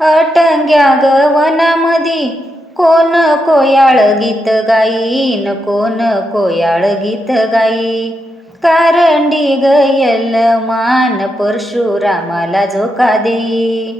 अटंग्या गवनामधी कोण कोयाळ गीत गाईन कोण कोयाळ गीत गाई. कारंडी गयल मान परशुरामाला झोका देई.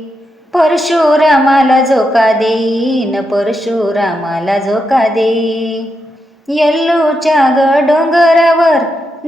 परशुरामाला झोका देईन परशुरामाला झोका देई. येल्लूच्या ग डोंगरावर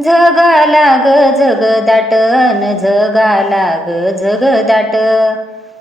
झगा लाग झग दाटन झगा लाग झग झगदाट.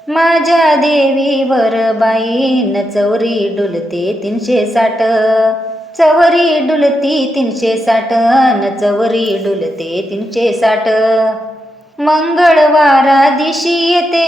माझ्या देवीवर बाईन चौरी डुलते तीनशे साठ. चवरी डुलती तीनशे साठ न चवरी डुलते तीनशे साठ. मंगळवारा दिशी येते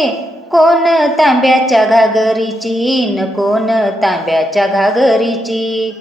कोण तांब्याच्या घागरीची न कोण तांब्याच्या घागरीची.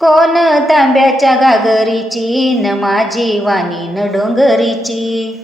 कोण तांब्याच्या घागरीची न माझी वाणी न डोंगरीची.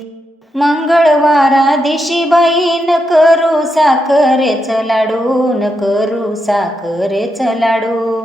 मंगळवारा दिशी बाई न करू साखरेच लाडू न करू साखरेच लाडू.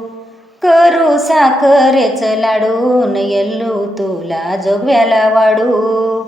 करू साखरेच लाडू न येल्लू तुला जोगव्याला वाडू.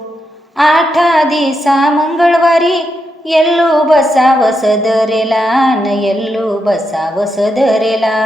आठा दिसा मंगळवारी येल्लू बसाव दरेला न येल्लू बसावस धरेला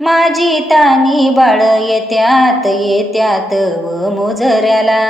माझी तानी बाळ येत्यात येत्यात व मोझऱ्याला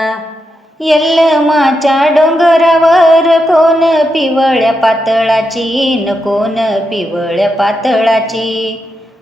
यल्लमाच्या डोंगरावर कोण पिवळ्या पातळाची न कोण पिवळ्या पातळाची?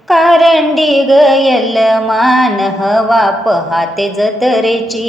कारंडी ग यल्लमान हवा पहाते जतरेची.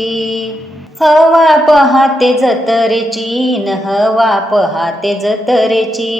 हवा पहाते जतरेची न हवा पहाते जतरेची.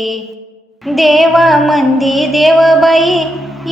देवा मंदी देवबाई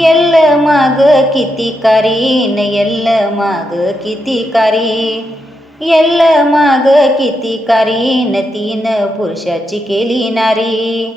येल्ल माग किती कारी न येल्ल माग किती कारी येल माग किती कारी न तीन पुरुषाची केली नारी.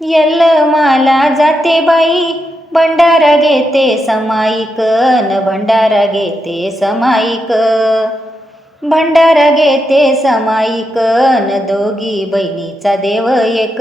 येल माला जाते बाई भंडारा घेते समाईक न भंडारा घेते समाईक. भंडारा घेते समाईक न दोघी बहिणीचा देव एक.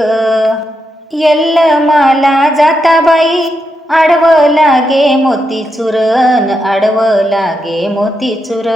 येल माला जाता बाई आडव लागे मोती चुरन आडव लागे मोती चुर.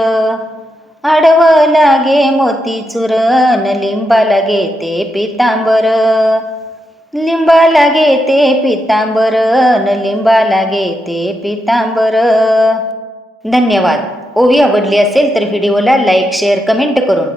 आडव लागे मोती चुरन लिंबा लागे ते पितांबर. लिंबा लागे ते पितांबर न लिंबा लागे ते पितांबर. धन्यवाद. ओवी आवडली असेल तर व्हिडिओला लाईक शेअर कमेंट करून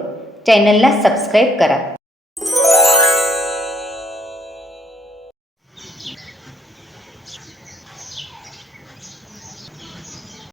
चॅनलला सबस्क्राईब करा.